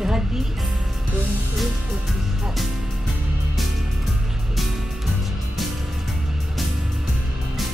baby is going to put.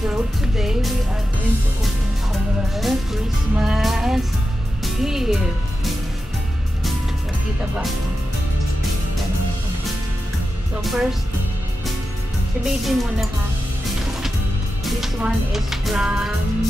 So today we are going to open our Christmas gift. Nakita ba. So first, si baby muna ha. This one is from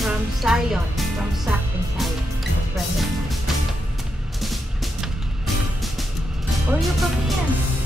from Zion, from Sac and Zion, a friend of mine. Oh, you come here.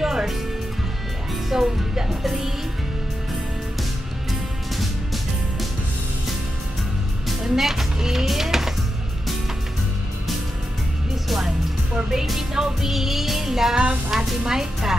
Yours? So got three. The next is this one. For baby Nobi, love Ate Maika.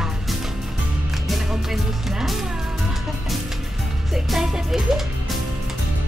I'm gonna open this now. so excited, baby?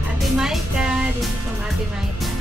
Ate Maika. This is from Ate Maika.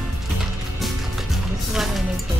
This one we need to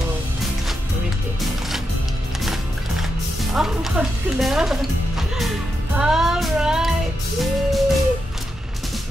rip. Oh, what clothes. Alright.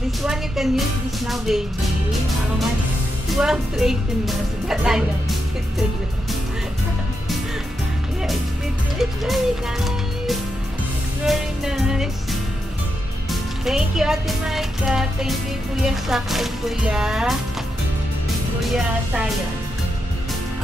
This one you can use this now, baby. How much? 12 to 18 months. But I know. Fit to you. yeah, it's to It's very nice. It's very nice. Thank you, Ate Maika. Thank you, Kuya Sak and Kuya. Kuya Sayon.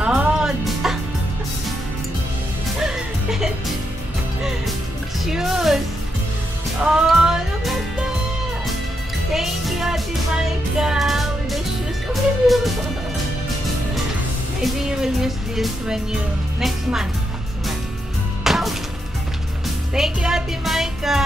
Oh. Shoes. Oh, look at that. Thank you, Ate Maika, with the shoes. Oh, maybe, maybe you will use this when you, next month. Next. Oh. Thank you, Ate Maika,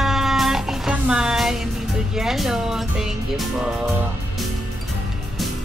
Tita Mai, and Tito Jello. Thank you po.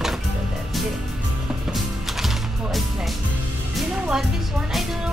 So that's it. What is next? You know what? This one, I don't know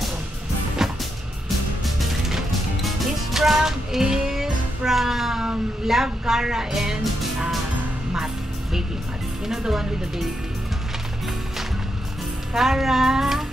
one. This from is from Love Cara and uh, Matt, baby Matt. You know the one with the baby. Cara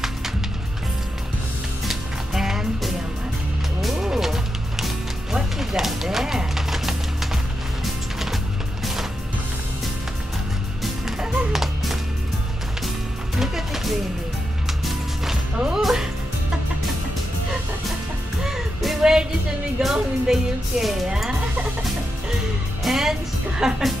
and scarf.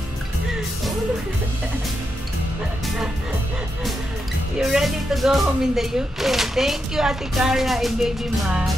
You're ready to go home in the UK. Thank you, Ate Cara and Baby Matt.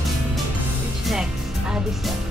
Which next? Ah, this one.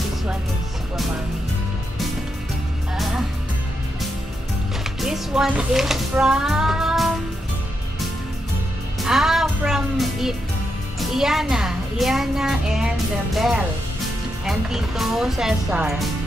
Is for mommy. Ah. This one is from Ah, from I Iana. Iana and Belle. And Tito Cesar.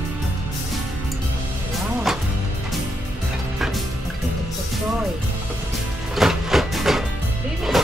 Think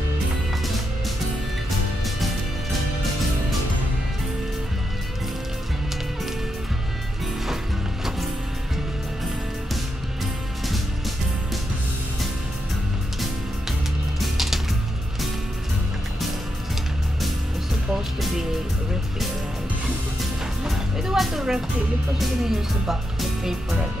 it's supposed to be refill, right? we don't want to refill because we're gonna use the box, the paper again.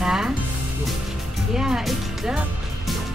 Huh? Yeah, it's duck.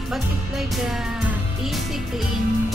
But it's like a easy clean.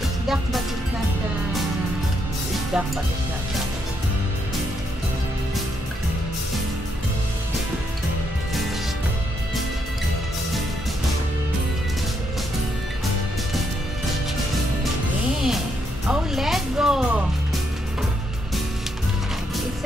It's duck but it's not uh, it's duck but it's not duck.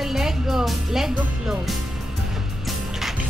Lego. Lego float.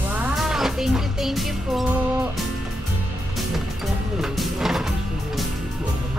Wow, thank you, thank you po.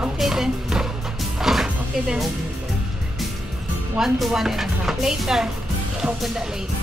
Okay then. Okay then. One to one and a half. Later. Open that later.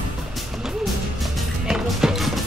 Lego float.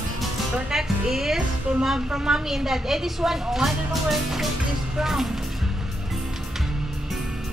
So next is for mom, from mommy and dad. Eh, this one, oh, I don't know where to put this from.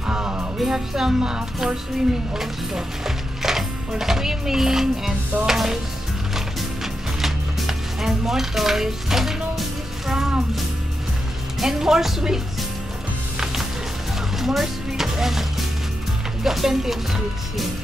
Uh, we have some uh, for swimming also. For swimming and toys. And more toys. I don't know where this from. And more sweets. More sweets and we got plenty of sweets here.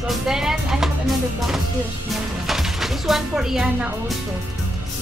So then I have another box here, small one. This one for Iana also.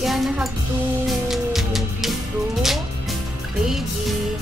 Iana have to give to baby.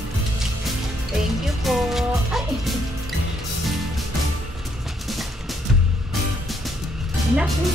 Thank you po. Ay! Laki.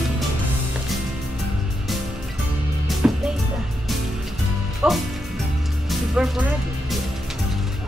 Later. Oh! Super already.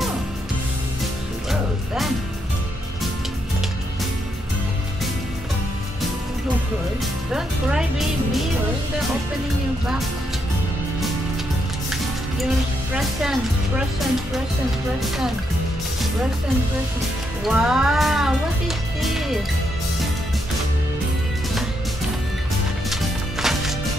Oh. Well done. Don't cry, baby. What's opening your box? Your present, present, present, present, present, present. Wow, what is this?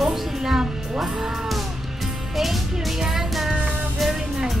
Cozy lamp. Wow. Thank you, Rihanna. Very nice.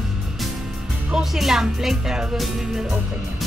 Cozy lamp. Later, we will, open it.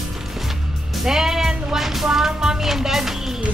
Then, one for mommy and daddy.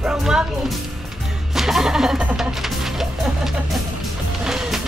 From mommy.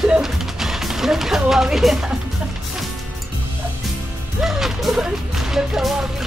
look, look how what we look at what we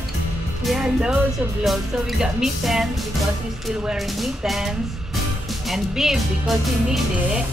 got. Yeah, loads of loads. So we got mittens because he's still wearing mittens. And bib because he need it.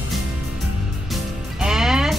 And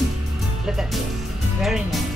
look at this. Very nice.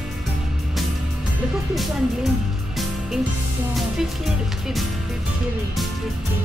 Look at this one, Glenn. It's uh, 50, 50, 50, 50,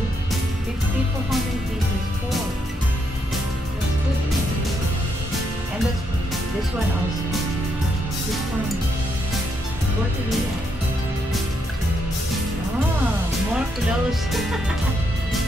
50 for 100 pieces. Four. That's good. And that's this one also. This one. 40 real. Oh, more clothes.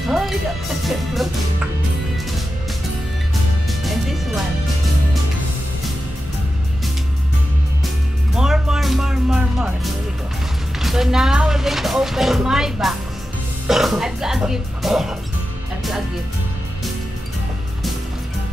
oh, you got such a clothes. And this one. More, more, more, more, more. Here we go. So now we're going to open my box. I've got a gift. I've got a gift.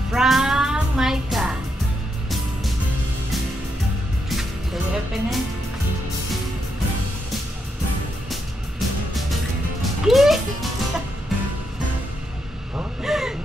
From Micah. Shall we open it?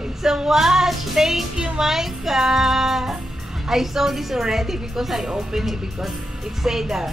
It's a watch. Thank you, Micah. I saw this already because I opened it because it said uh,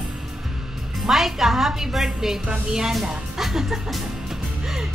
Micah, happy birthday from Iana.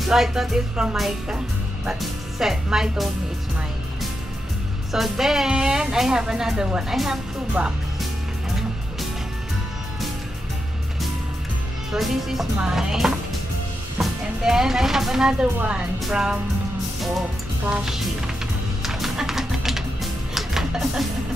so I thought it's from Micah. But said, Mai told me it's mine. So then, I have another one. I have two boxes. So this is mine. And then I have another one from oh, Okashi.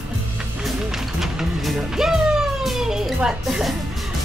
Yay! What?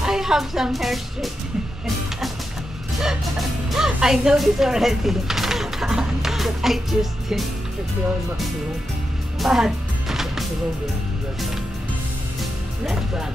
I have some hair straight. I know this already. I choose this. What? Red bag.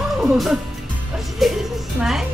Oh! What's this? Is this mine?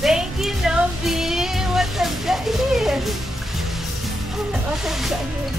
Thank you, Nobby. What I've got here? What I've got here?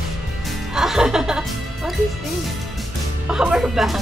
what is this? Power bank.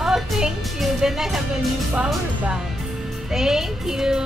Oh, thank you. Then I have a new power bank. Thank you.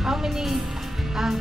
How many? Uh,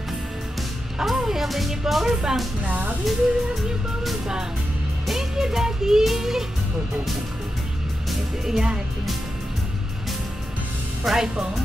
oh, we have a new power bank now. Maybe we have a new power bank. Thank you, Daddy. for Google. It, yeah, I think so. For iPhone?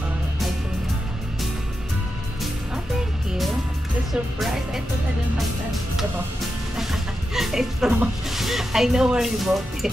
Uh, iPhone. Oh, thank you. The surprise. I thought I didn't have that. The it's from... I know where you bought it.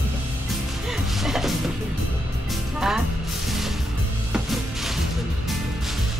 huh?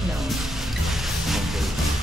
No.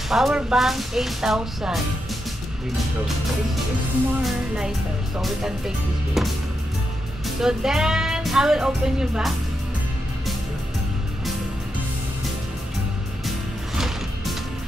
Power bank 8,000. Is more lighter, so we can take this you. So then, I will open your box.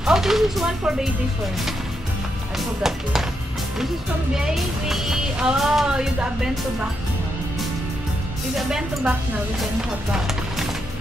Oh, this is one for baby first. I forgot this. This is from baby. Oh, you got bento box. You got bento box now. We can have that.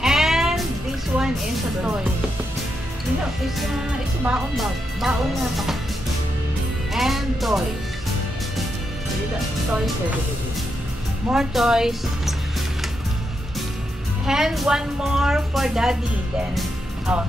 And this one is a toy. You know, it's a, it's a baon bag. Baon na pa. And toys. Toys. More toys. And one more for daddy. Then, oh,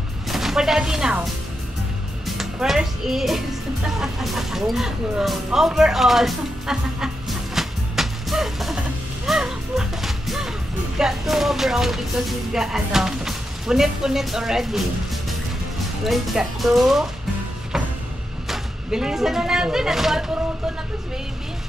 for daddy now. First is overall. he's got two overall because he's got ano, punit-punit already. So he's got two. Bilisan na natin. Nagwaruto na kasi baby.